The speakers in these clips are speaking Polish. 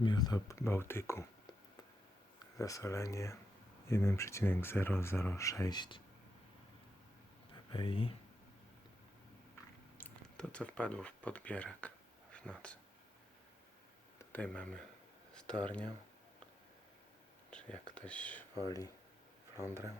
Biotop Bałtyku. Zasolenie 1,006 ppi. To co wpadło w podbierak w nocy. Tutaj mamy stornię, czy jak ktoś woli flądrę.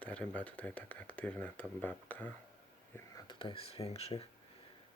Ta ryba tutaj taka aktywna to babka, jedna tutaj z większych.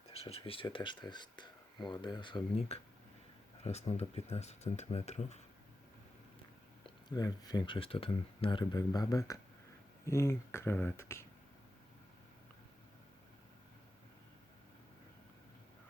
Też oczywiście też to jest młody osobnik. Rosną do 15 cm. Większość to ten narybek babek i krewetki.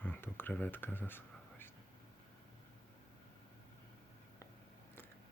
O, tu krewetka zasuwa właśnie.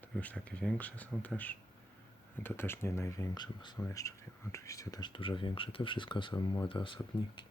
Tu już takie większe są też. A To też nie największe, bo są jeszcze oczywiście też dużo większe. To wszystko są młode osobniki.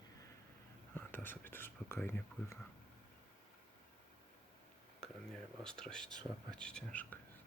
A ta sobie tu spokojnie pływa. Nie wiem, ostrość złapać ciężko jest.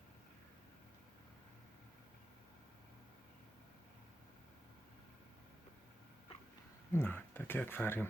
No, takie akwarium.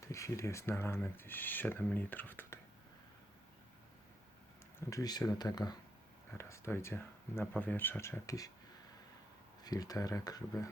W tej chwili jest nalane gdzieś 7 litrów tutaj. Oczywiście do tego teraz dojdzie na powietrze czy jakiś filterek, żeby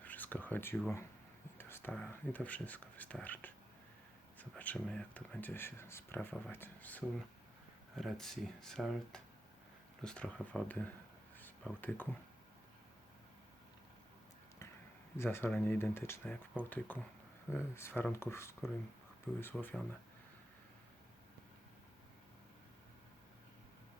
wszystko chodziło i to, sta- i to wszystko wystarczy. Zobaczymy jak to będzie się sprawować. Sól, Red Sea Salt plus trochę wody z Bałtyku. Zasolenie identyczne jak w Bałtyku z warunków, z których były złowione.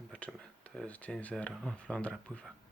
Zobaczymy. To jest dzień zero. O, flądra pływa.